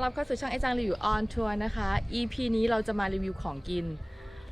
อนรับเข้าสู่ช่องไอจังรีวิวออนทัวร์นะคะ EP นี้เราจะมารีวิวของกิน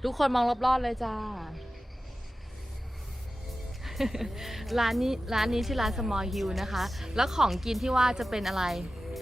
ทุกคนมองรอบๆเลยจ้า ร้านนี้ร้านนี้ชื่อร้าน Small Hill นะคะ แล้วของกินที่ว่าจะเป็นอะไร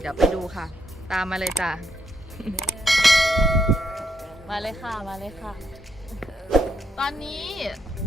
เดี๋ยวไปดูค่ะ ตามมาเลยจ้า มาเลยค่ะมาเลยค่ะ ตอนนี้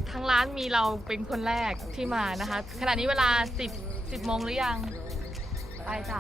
ทางร้านมีเราเป็นคนแรกที่มานะคะ ขณะนี้เวลา 10 10โมงหรือยัง ไปจ้ะ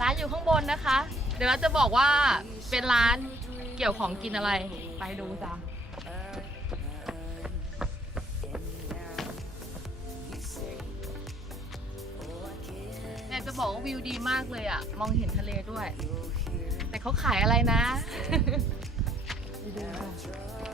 ร้านอยู่ข้างบนนะคะ เดี๋ยวเราจะบอกว่าเป็นร้านเกี่ยวของกินอะไร ไปดูจ้ะเนี่ยจะบอกว่าวิวดีมากเลยอะมองเห็นทะเลด้วย แต่เขาขายอะไรนะ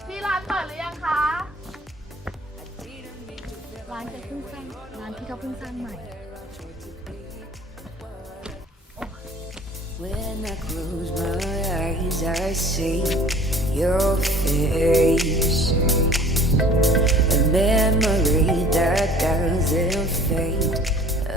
พี่ร้านเปิดหรือยังคะ ร้านจะเพิ่งสร้างร้านที่เขาเพิ่งสร้างใหม่ When I close my eyes, I see your face. A memory that doesn't fade เอ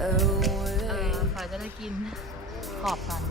away. อขอจะได้กินขอบก่อน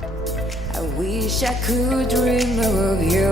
I wish I could remove you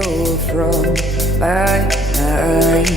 from my mind.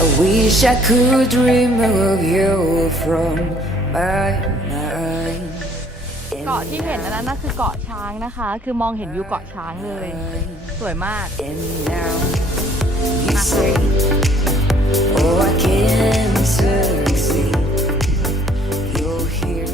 I wish I could remove you from my mind. เกาะที่เห็นอันนั้นน่ะคือเกาะช้างนะคะ คือมองเห็นวิวเกาะช้างเลย สวยมาก And now you say, Oh, I can succeed. You're here.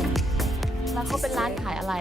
แล้วเขาเป็นร้านขายอะไร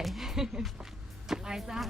ไปจ้า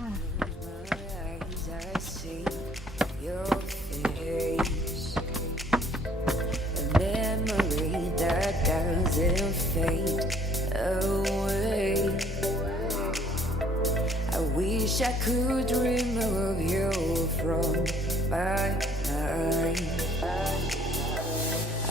Eyes, I see your face. A memory that doesn't fade away. wish I could remove you from my mind.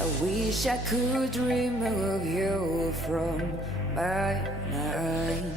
I wish I could remove you from my mind.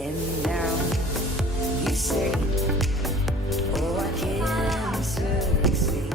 And now you say, Oh, I can succeed.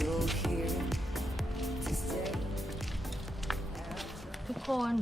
You're here to stay. ทุกคน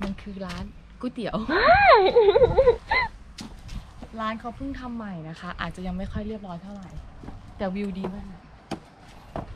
มันคือร้านก๋วยเตี๋ยว ร้านเขาเพิ่งทำใหม่นะคะ อาจจะยังไม่ค่อยเรียบร้อยเท่าไหร่ แต่วิวดีมาก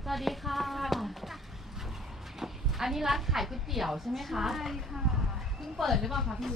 สวัสดีค่ะ อันนี้ร้านขายก๋วยเตี๋ยวใช่ไหมคะ ใช่ค่ะ เพิ่งเปิดหรือเปล่าคะพี่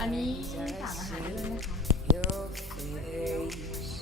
อันนี้สั่งอาหารได้เลยนะคะ Your face.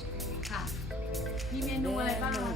ค่ะ มีเมนูอะไรบ้างคะ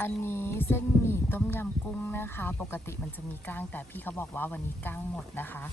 อันนี้เส้นหมี่ต้มยำกุ้งนะคะ ปกติมันจะมีก้างแต่พี่เขาบอกว่าวันนี้ก้างหมดนะคะ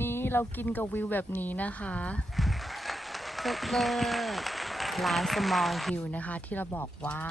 นี่เรากินกับวิวแบบนี้นะคะเลิศเลิศร้าน small hill นะคะ ที่เราบอกว่า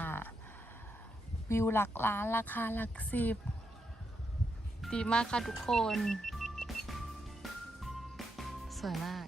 วิวหลักล้านราคาหลักสิบ ดีมากค่ะทุกคน สวยมาก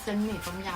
เส้นหมี่ต้มย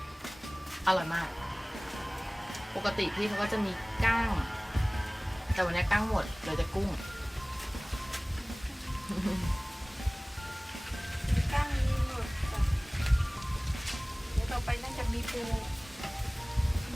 ำอร่อยมาก ปกติพี่เขาก็จะมีก้าง แต่วันนี้ก้างหมดเหลือแต่กุ้งก้างมีหมดค่ะเดี๋ยวต่อไปน่าจะมีปู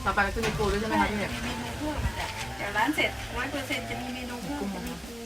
ต่อไปก็จะมีปูด้วยใช่ไหมคะพี่มีเมนูเพิ่มมาจ้ะเดี๋ยวร้านเสร็จร้อยเปอร์เซ็นต์จะมีเมนูเพิ่มจะมีปู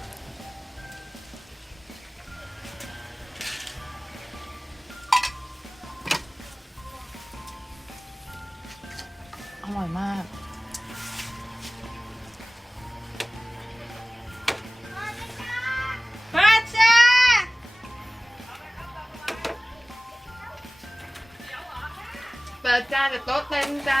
แต่โต๊ะเต็มจ้า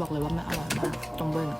บอกเลยว่ามันอร่อยมากตรงเบิ้ล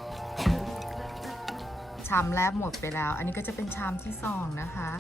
ชามแรกหมดไปแล้ว อันนี้ก็จะเป็นชามที่สองนะคะ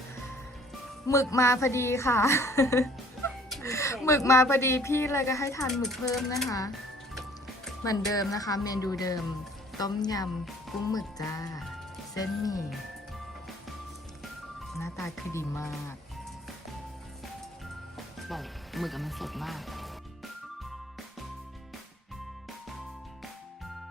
หมึกมาพอดีค่ะ หมึกมาพอดีพี่เลยก็ให้ทานหมึกเพิ่มนะคะ เหมือนเดิมนะคะ เมนูเดิม ต้มยำกุ้งหมึกจ้า เส้นหมี่หน้าตาคือดีมากบอกหมึกอะมันสดมาก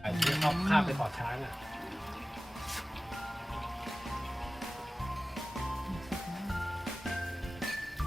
ไอ้ที่เขาข้ามไปขอช้างอะ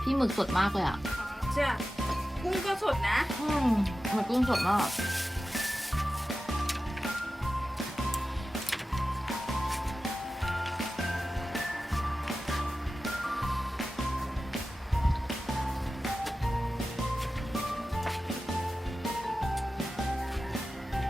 พี่หมึกสดมากเลยอะ ใช่ กุ้งก็สดนะ อืมหมึกกุ้งสดมาก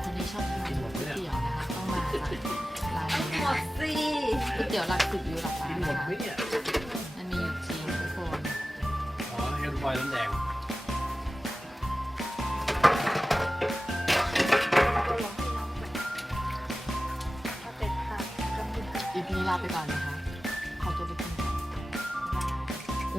คนที่ชอบทานก๋วยเตี๋ยวนะคะต้องมาร้านร้านนี้หมนะดคะสิก๋วยเตี๋ยวหลักสิบวิวหลักล้ากินนหมนะดคะไหมเนี่ย มันมีอยู่จริงทุกคน อ๋อเฮลบอยน้ำแดง ไปก่อนนะคะ ขอตัวไปกินก่อน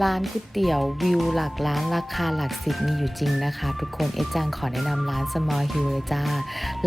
ร้านก๋วยเตี๋ยววิวหลักล้านราคาหลักสิบมีอยู่จริงนะคะ ทุกคนเอจังขอแนะนำร้านสมอลฮิลเลยจ้า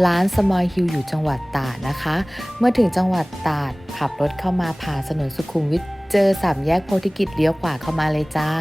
ร้านสมอลฮิลอยู่จังหวัดตราดนะคะ เมื่อถึงจังหวัดตราด ขับรถเข้ามาผ่านถนนสุขุมวิทเจอสามแยกโพธิกิจเลี้ยวขวาเข้ามาเลยจ้า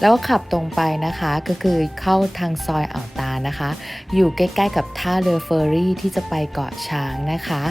แล้วก็ขับตรงไปนะคะก็คือเข้าทางซอยอ่าวตานะคะ อยู่ใกล้ๆกับท่าเรือเฟอร์รี่ที่จะไปเกาะช้างนะคะ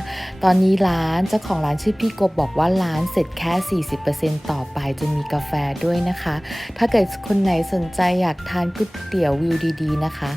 ตอนนี้ร้านเจ้าของร้านชื่อพี่กบบอกว่าร้านเสร็จแค่ 40%ต่อไปจะมีกาแฟด้วยนะคะ ถ้าเกิดคนไหนสนใจอยากทานก๋วยเตี๋ยววิวดีๆนะคะ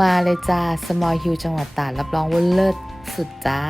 มาเลยจ้า Small Hill จังหวัดตราดรับรองว่าเลิศสุดจ้า